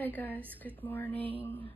Hi guys, good morning.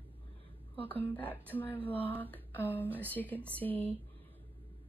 Welcome back to my vlog. Um, as you can see,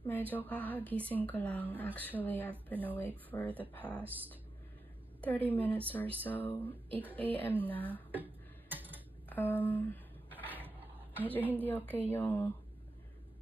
medyo kakagising ko lang. Actually, I've been awake for the past 30 minutes or so. 8 a.m. na. Um, medyo hindi okay yung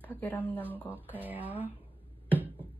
pakiramdam ko. Kaya,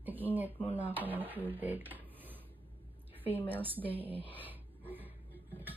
nag-init muna ako ng tubig. Females Day eh.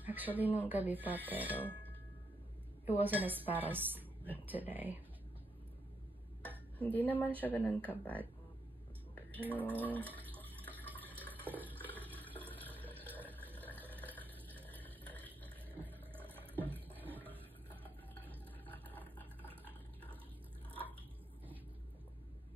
Actually, nung gabi pa, pero it wasn't as bad as today. Hindi naman siya ganun kabad. Pero,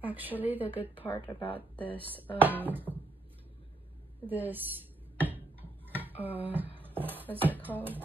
actually, the good part about this, um, this, uh, what's it called?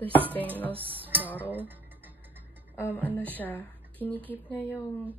The stainless bottle. Um, ano siya, kinikip niya yung,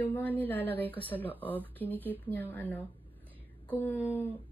yung mga nilalagay ko sa loob, kinikip niyang ano, kung,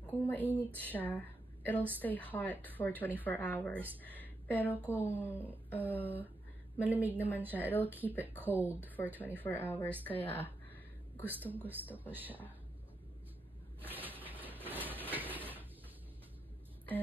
kung mainit siya, it'll stay hot for 24 hours. Pero kung uh, malamig naman siya, it'll keep it cold for 24 hours. Kaya, gustong gusto ko siya.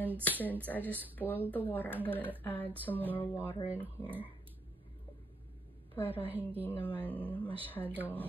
And since I just boiled the water, I'm gonna add some more water in here. Para hindi naman masyadong,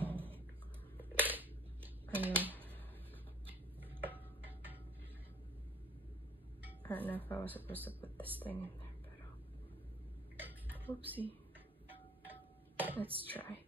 ano, I don't know if I was supposed to put this thing in there, pero, whoopsie. Let's try.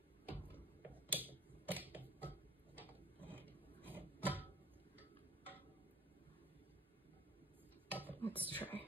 Let's try.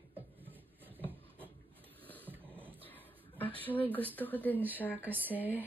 Actually, gusto ko din siya kasi,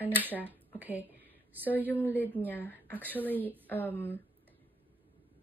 ano siya, okay. So, yung lid niya, actually, um,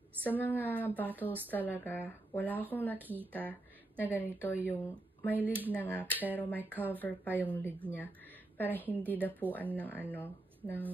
sa mga bottles talaga, wala akong nakita na ganito yung may lid na nga, pero may cover pa yung lid niya para hindi dapuan ng ano, ng,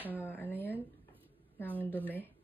uh, ano yan? Ng dumi.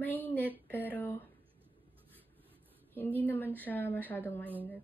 Mainit pero hindi naman siya masyadong mainit.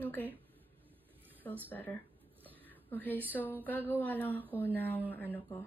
Okay. Feels better. Okay, so gagawa lang ako ng ano ko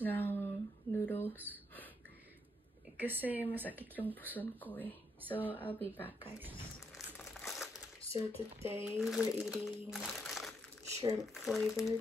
ng noodles. Kasi masakit yung puson ko eh. So, I'll be back guys. So today, we're eating shrimp flavored.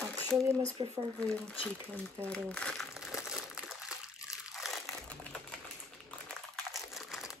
Actually, must prefer real chicken, better.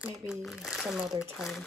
maybe some other time.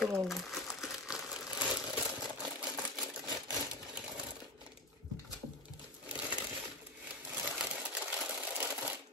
Ito muna.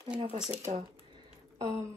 Ano kasi ito? Um,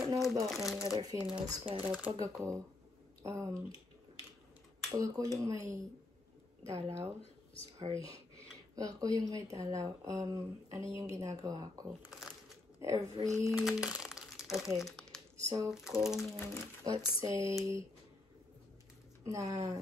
don't know about any other females, pero pag ako, um, pag ako yung may dalaw, sorry, pag ako yung may dalaw, um, ano yung ginagawa ko? Every, okay, so kung, let's say, na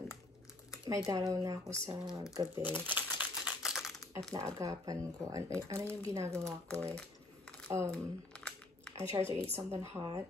may dalaw na ako sa gabi, at naagapan ko, ano, ano yung ginagawa ko eh, um, I try to eat something hot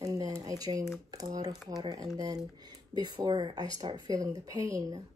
and then I drink a lot of water and then before I start feeling the pain,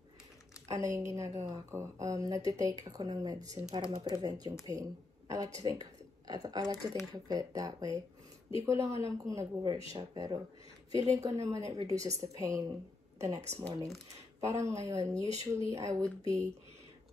ano yung ginagawa ko? Um, nagtitake ako ng medicine para ma-prevent yung pain. I like to think of, I like to think of it that way. Di ko lang alam kung nag-work siya pero feeling ko naman it reduces the pain the next morning. Parang ngayon, usually I would be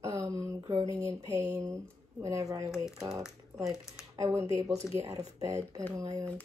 um, groaning in pain whenever I wake up. Like, I wouldn't be able to get out of bed. Pero ngayon,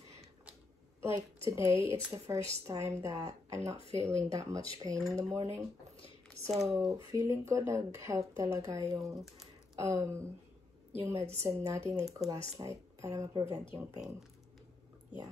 like today, it's the first time that I'm not feeling that much pain in the morning. So, feeling ko nag-help talaga yung, um, yung medicine na tinake ko last night para ma-prevent yung pain. Yeah.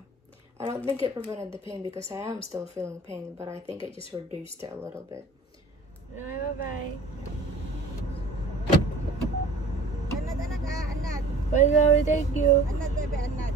I don't think it prevented the pain because I am still feeling pain, but I think it just reduced it a little bit. Bye-bye. Anad, Bye, mommy. Thank you. Anad, bebe, anad.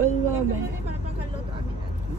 Anad.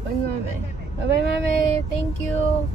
Bye, mommy. Bebe. Bye-bye, mami. Thank you.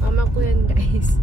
Mama ko yan, guys.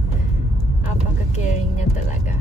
Napaka-caring niya talaga.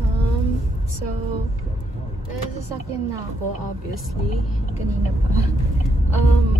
Um, so, nasa sasakyan na ako, obviously. Kanina pa. Um,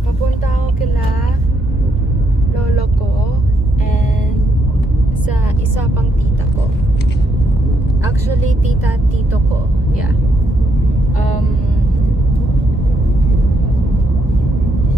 papunta ako kila lolo ko sa isa pang tita ko. Actually, tita tito ko. Yeah. Um,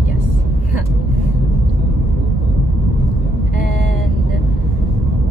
yes. And,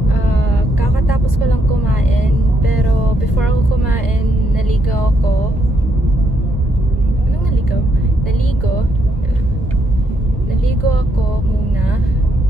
uh, kakatapos ko lang kumain. Pero, before ako kumain, naligaw ako. Anong naligaw? Naligo. Naligo ako muna.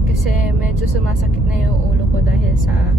Kasi medyo sumasakit na yung ulo ko dahil sa,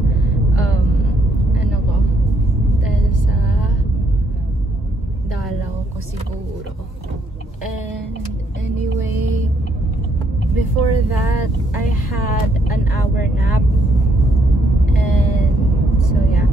um, ano ko, dahil sa dalaw ko siguro. And anyway, before that, I had an hour nap. And so yeah.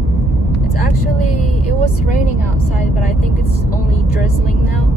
It's actually, it was raining outside, but I think it's only drizzling now.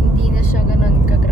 Hindi na siya ganun kagrabe.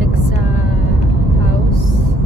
Balik sa house.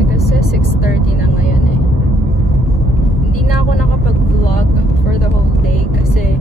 Eh, Kasi 6.30 na ngayon eh. Hindi na ako nakapag-vlog for the whole day kasi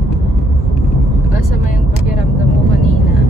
masama yung pakiramdam ko kanina.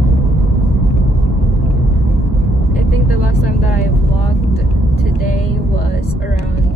I think the last time that I vlogged today was around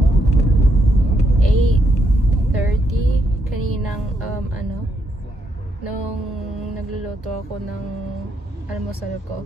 8.30 kaninang um, ano nung nagluluto ako ng almusal ko.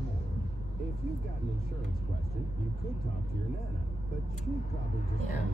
Yeah.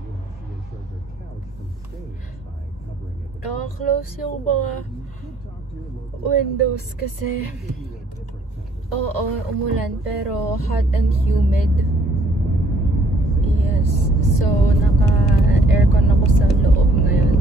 Naka-close yung mga windows kasi oo, umulan pero hot and humid. Yes. So, naka-aircon ako sa loob ngayon.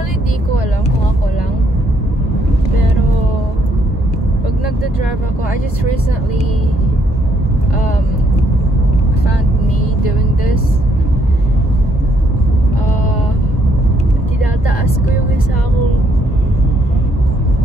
Actually, di ko alam kung ako lang. Pero, pag nagda-drive ako, I just recently um, found me doing this. Uh, tinataas ko yung isa akong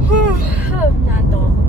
Nanto ako.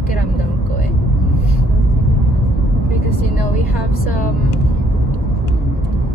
Pakiramdam ko eh. Because you know, we have some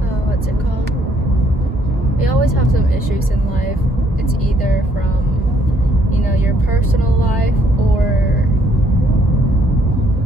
uh, what's it called? We always have some issues in life. It's either from, you know, your personal life or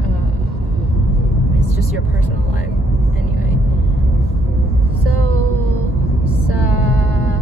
uh, it's just your personal life. Anyway. So, sa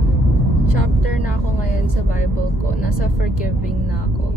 chapter na ako ngayon sa Bible ko, nasa forgiving na ako.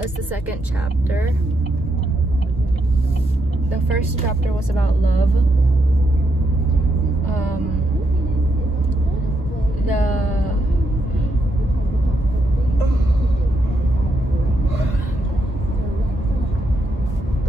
That's the second chapter. The first chapter was about love. Um, the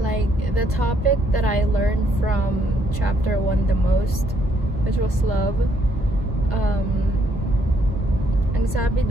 like the topic that I learned from chapter one the most, which was love. Um, ang sabi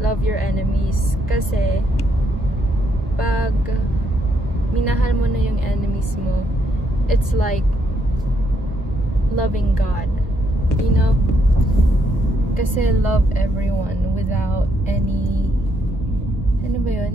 love your enemies kasi pag minahal mo na yung enemies mo, it's like loving God. You know? Kasi love everyone without any ano ba yun?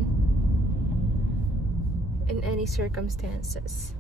In any circumstances.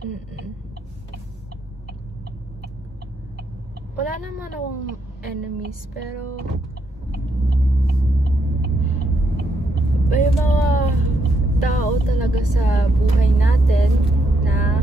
Mm-mm. Wala naman akong enemies, pero may mga tao talaga sa buhay natin na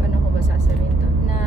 paano ko ba sasabihin to? Na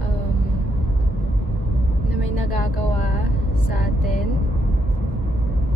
um, na may nagagawa sa atin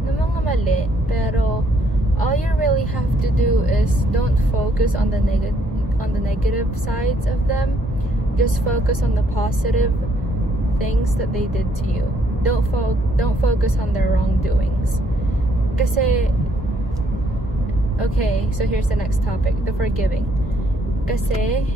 na mga mali pero all you really have to do is don't focus on the negative on the negative sides of them just focus on the positive things that they did to you. Don't fo- don't focus on their wrongdoings. Kasi okay so here's the next topic the forgiving. Kasi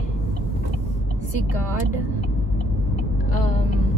si God um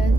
ano?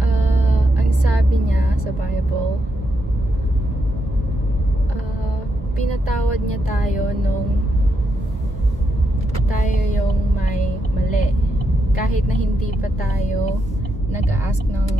Uh, ang sabi niya sa Bible uh, pinatawad niya tayo nung tayo yung may mali. Kahit na hindi pa tayo nag-ask ng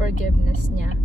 forgiveness niya.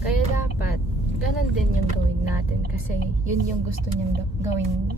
Kaya dapat ganun din yung gawin natin kasi yun yung gusto niyang gawin.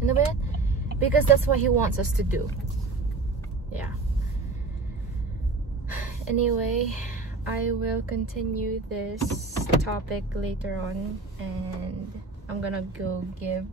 Ano ba yan? because that's what he wants us to do. Yeah. Anyway I will continue this topic later on and I'm gonna go give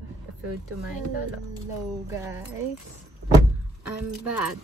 food to my lolo. Hello guys. I'm back.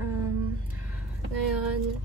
Um, ngayon,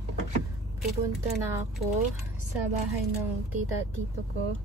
pupunta na ako sa bahay ng tita tito ko.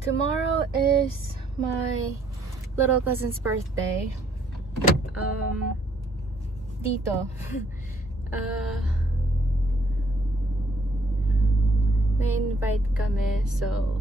Tomorrow is my little cousin's birthday. Um, dito. uh, na-invite kami, so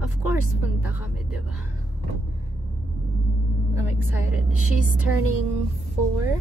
of course, punta kami, di ba? I'm excited. She's turning four.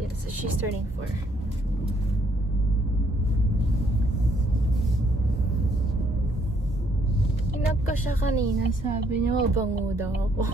Yes, she's turning four. Hinag ko siya kanina. Sabi niya, mabango daw ako.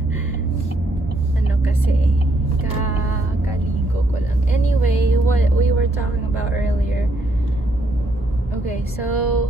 ano kasi, kakaligo ko lang. Anyway, what we were talking about earlier. Okay, so,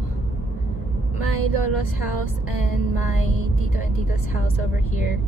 my lolo's house and my tito and tita's house over here,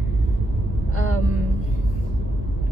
um,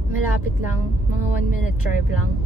malapit lang. Mga one minute drive lang.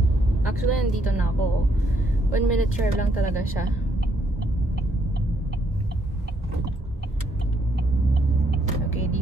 Actually, nandito na ako. One minute drive lang talaga siya.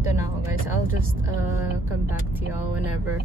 Dito na ako guys. I'll just uh, come back to y'all whenever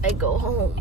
I go home.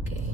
Okay.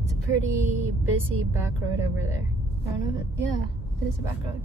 It's a pretty busy back road over there. I don't know if it, yeah, it is a back road.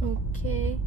Okay.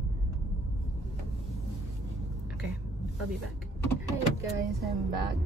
Okay, I'll be back. Hi guys, I'm back.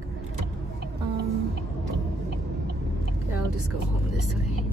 Um, okay, I'll just go home this way.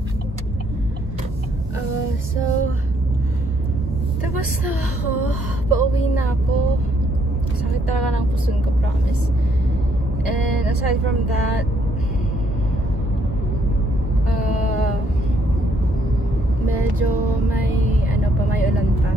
Uh, so, tapos na ako. Pauwi na ako. Sakit talaga ng puson ko, promise. And aside from that, uh, medyo may ano pa uulan pa.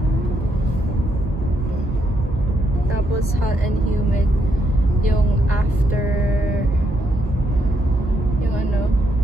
Tapos hot and humid yung after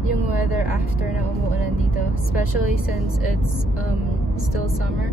yung weather after na umuulan dito. Especially since it's um still summer.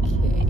Okay.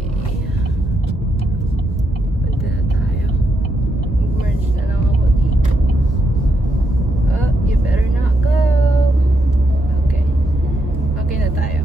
Punta na tayo. Mag-merge na lang ako dito. Oh, you better not go. Okay. Okay na tayo.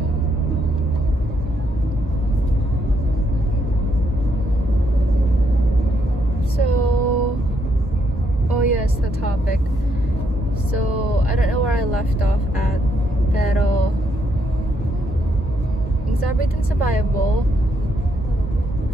So, oh yes, the topic. So, I don't know where I left off at, pero ang sabi dun sa Bible,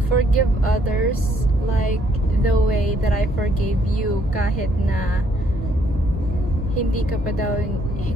forgive others like the way that I forgave you kahit na hindi ka pa daw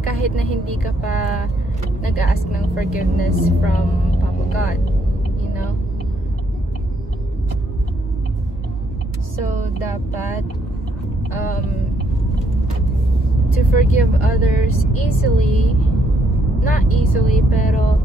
kahit na hindi ka pa nag-ask ng forgiveness from Papa God you know? So dapat um to forgive others easily not easily pero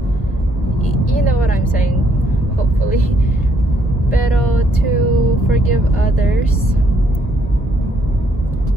you know what I'm saying hopefully pero to forgive others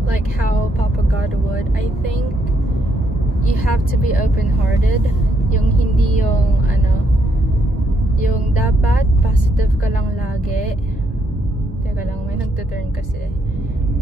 like how Papa God would I think you have to be open-hearted. Yung hindi yung ano yung dapat positive ka lang lagi. Teka lang may nagtuturn kasi.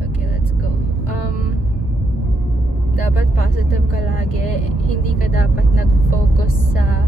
Okay let's go. Um dapat positive ka lagi. Hindi ka dapat nag-focus sa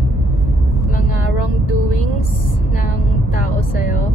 mga wrongdoings ng tao sa'yo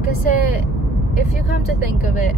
kasi if you come to think of it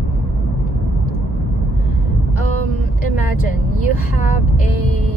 um, imagine you have a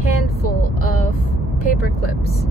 handful of paper clips.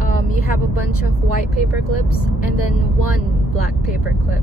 Um, you have a bunch of white paper clips and then one black paper clip.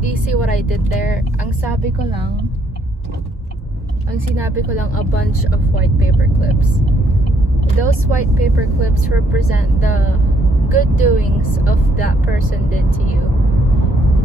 Do you see what I did there? Ang sabi ko lang, ang sinabi ko lang a bunch of white paper clips. Those white paper clips represent the good doings of that person did to you.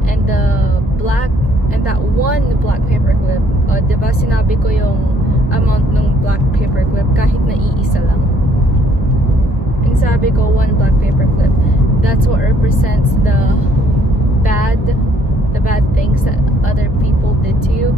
And the black and that one black paper clip uh, di sinabi ko yung amount ng black paper clip kahit na iisa lang? Ang sabi ko one black paper clip. That's what represents the bad the bad things that other people did to you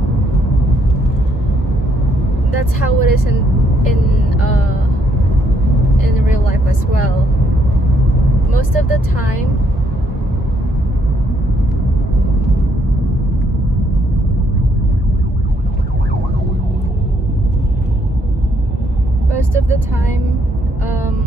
that's how it is in in uh in real life as well most of the time most of the time, um,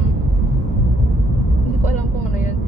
hindi ko alam kung ano yun.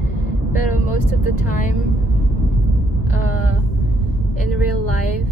Pero most of the time, uh, in real life,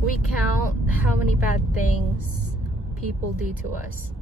we count how many bad things people do to us.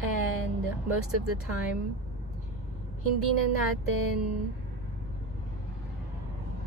And most of the time, hindi na natin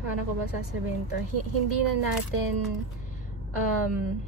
paano ko ba sasabihin to? Hi- hindi na natin um,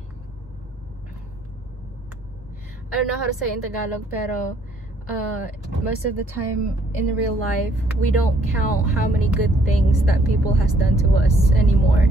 I don't know how to say in Tagalog, pero uh, most of the time in real life, we don't count how many good things that people has done to us anymore.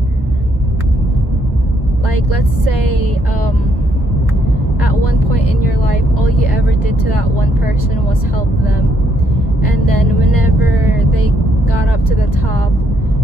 Like, let's say, um, at one point in your life, all you ever did to that one person was help them. And then whenever they got up to the top,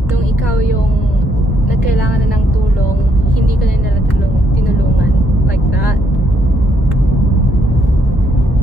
nung ikaw yung nagkailangan na ng tulong, hindi ka na nila tulung, tinulungan. Like that.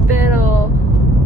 Pero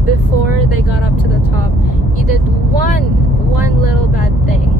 before they got up to the top, you did one one little bad thing.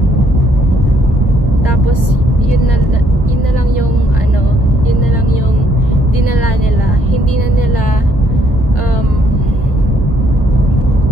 Tapos yun na yun na lang yung ano, yun na lang yung dinala nila. Hindi na nila um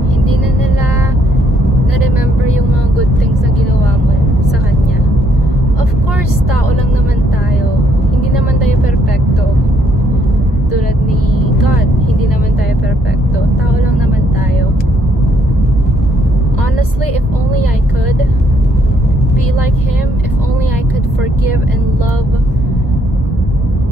hindi na nila na-remember yung mga good things na ginawa mo sa kanya. Of course, tao lang naman tayo. Hindi naman tayo perfecto tulad ni God, hindi naman tayo perfecto. Tao lang naman tayo. Honestly, if only I could be like Him, if only I could forgive and love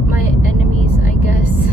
my enemies, I guess.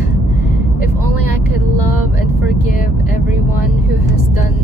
If only I could love and forgive everyone who has done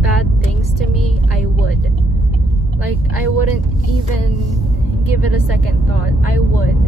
bad things to me, I would. Like, I would wouldn't even give it a second thought. I would.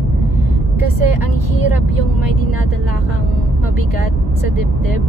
Kasi ang hirap yung may dinadala kang mabigat sa dibdib.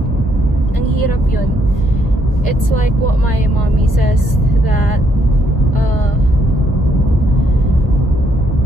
Ang hirap yun. It's like what my mommy says that uh,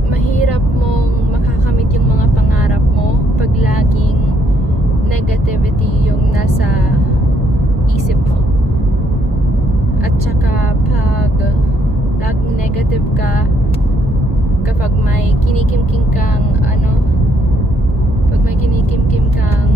mahirap mong makakamit yung mga pangarap mo pag laging negativity yung nasa isip mo. At saka pag laging negative ka kapag may kinikimkim kang ano pag may kinikimkim kang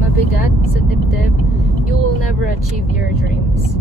mabigat sa dibdib you will never achieve your dreams.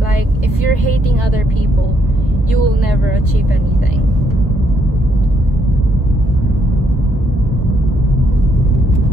Like if you're hating other people you will never achieve anything.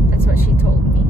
That's what she told me.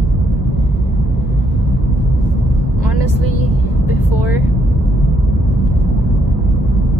Honestly before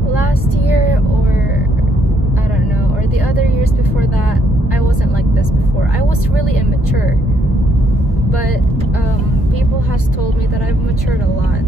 last year or I don't know or the other years before that I wasn't like this before. I was really immature has told me that I've matured a lot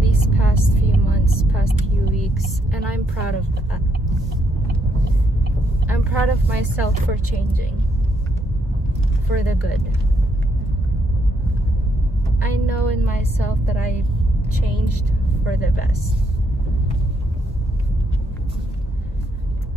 these past few months past few weeks and I'm proud of that. I'm proud of myself for changing for the good. I know in myself that I changed for the best.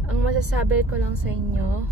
Ang masasabi ko lang sa inyo,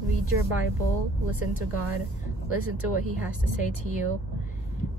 read your Bible, listen to God, listen to what He has to say to you,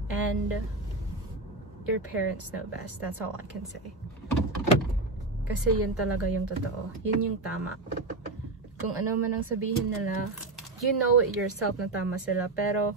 and your parents know best. That's all I can say. Kasi yun talaga yung totoo. Yun yung tama. Kung ano man ang sabihin nila, you know it yourself na tama sila. Pero,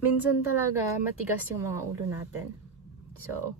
minsan talaga matigas yung mga ulo natin. So,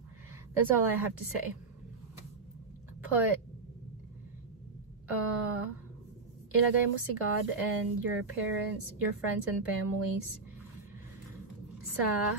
that's all I have to say. Put uh, ilagay mo si God and your parents, your friends and families sa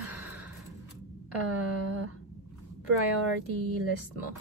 uh, priority list mo.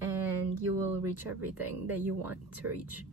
And you will reach everything that you want to reach.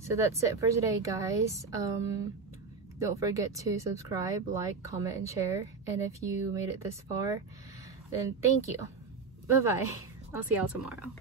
So that's it for today, guys. Um, don't forget to subscribe, like, comment, and share. And if you made it this far, then thank you. Bye bye. I'll see y'all tomorrow.